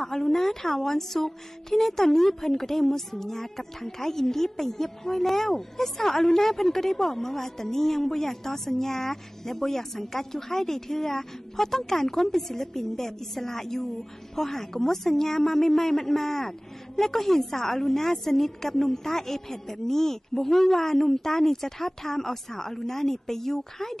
อลูนาถาวรสุข ที่ในตอนนี้เพิ่นก็ได้หมดสัญญากับทางค่ายอินดี้ไปเยียบห้อยแล้ว และสาวอลูนาเพิ่นก็ได้บอกมาว่าตอนนี้ยังบ่อยากต่อสัญญา และบ่อยากสังกัดอยู่ค่ายใดเทื่อเพราะต้องการค้นเป็นศิลปินแบบอิสระอยู่ พอหาก็หมดสัญญามาใหม่ๆมาดๆ และก็เห็นสาวอลูนาสนิทกับหนุ่มต้าเอแพดแบบนี้บ่ฮู้ว่าหนุ่มต้านี่จะทาบทามเอาสาวอลูนานี่ไปอยู่ค่ายเ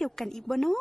ดียวกันอีกบ่น้อ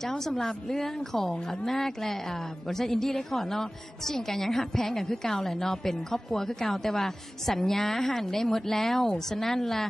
เจ้าสำหรับเรื่องของอลูนาและอ่าบริษัทอินดี้ได้ขอร์ดเนาะจริงกันยังหักแพงกันคือเก่าแหละเนาะเป็นครอบครัวคือเก่าแต่ว่าสัญญาหันได้หมดแล้วฉะนั้นละ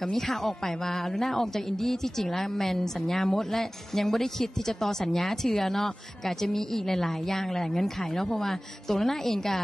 ก็มีข่าวออกไปว่าลูน่าออกจากอินดี้ที่จริงแล้วแมนสัญญาหมดและยังไม่ได้คิดที่จะต่อสัญญาเทือเนาะก็จะมีอีกหลาย ๆ อย่างหลายเงื่อนไขเนาะเพราะว่าตัวลูน่าเองก็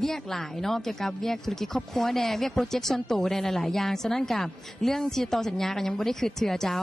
เวียกหลายเนาะเกี่ยวกับเวียกธุรกิจครอบครัวแดเวียกโปรเจกต์ส่วนตัวแดหลาย ๆ อย่างฉะนั้นกับเรื่องที่จะต่อสัญญากันยังไม่ได้คิดเทือเจ้า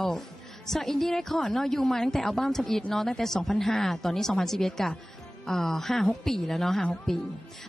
สำหรับอินดี้เรคคอร์ดเนาะอยู่มาตั้งแต่อัลบั้มทำอิดเนาะตั้งแต่ 2005 ตอนนี้ 2011กับ ห้าหกปีแล้วเนาะห้าหกปี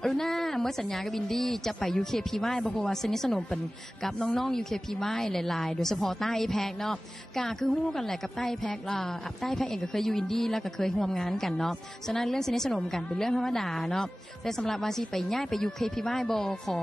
อรุณาเมื่อสัญญากับอินดี้จะไป UKPY เพราะว่าสนิทสนมเป็นกับน้องๆ UKPY หลายๆ โดยเฉพาะใต้แพ็กเนาะกาคือหู้กันแหละกับใต้แพ็กล่ะใต้แพ็กเองก็เคยอยู่อินดี้แล้วก็เคยร่วมงานกันเนาะฉะนั้นเรื่องสนิทสนมกันเป็นเรื่องธรรมดาเนาะแต่สำหรับวาซีไปย้ายไป UKPY บขอ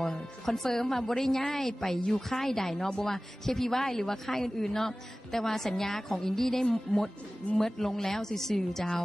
คอนเฟิร์มว่าบ่ได้ย้ายไปอยู่ค่ายใดเนาะบ่ว่า KPY หรือว่าค่ายอื่นๆเนาะแต่ว่าสัญญาของอินดี้ได้หมดหมดลงแล้วซื่อๆเจ้า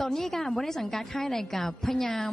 ตอนนี้ก็บ่ได้สังกัดค่ายอะไรกับพยายาม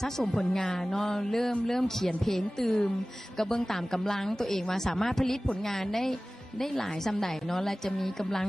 สะสมผลงานเนาะเริ่มเริ่มเขียนเพลงตืมกระเบื้องตามกำลังตัวเองว่าสามารถผลิตผลงานได้ได้หลายซำใดเนาะและจะมีกำลัง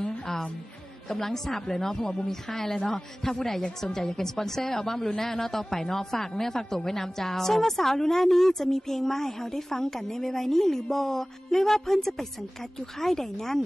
กำลังสับเลยเนาะเพราะว่าบุมีค่ายแล้วเนาะถ้าผู้ใดอยากสนใจอยากเป็นสปอนเซอร์อัลบั้มลูน่าเนาะต่อไปเนาะฝากเนื้อฝากตัวไว้น้ำเจ้าส่วนว่าสาวลูน่านี้จะมีเพลงมาให้เฮาได้ฟังกันในไวๆนี้หรือบอหรือว่าเพิ่นจะไปสังกัดอยู่ค่ายใดนั้น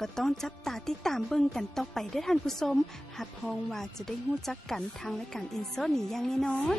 ก็ต้องจับตาที่ตามเบิ่งกันต่อไปด้อท่านผู้ชมหับพองว่าจะได้หู้จักกันทางรายการอินเซอร์นี้อย่างแน่นอน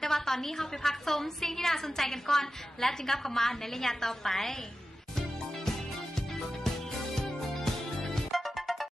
แต่ว่าตอนนี้เราไปพักชมสิ่งที่น่าสนใจกันก่อน และจึงกลับเข้ามาในระยะต่อไป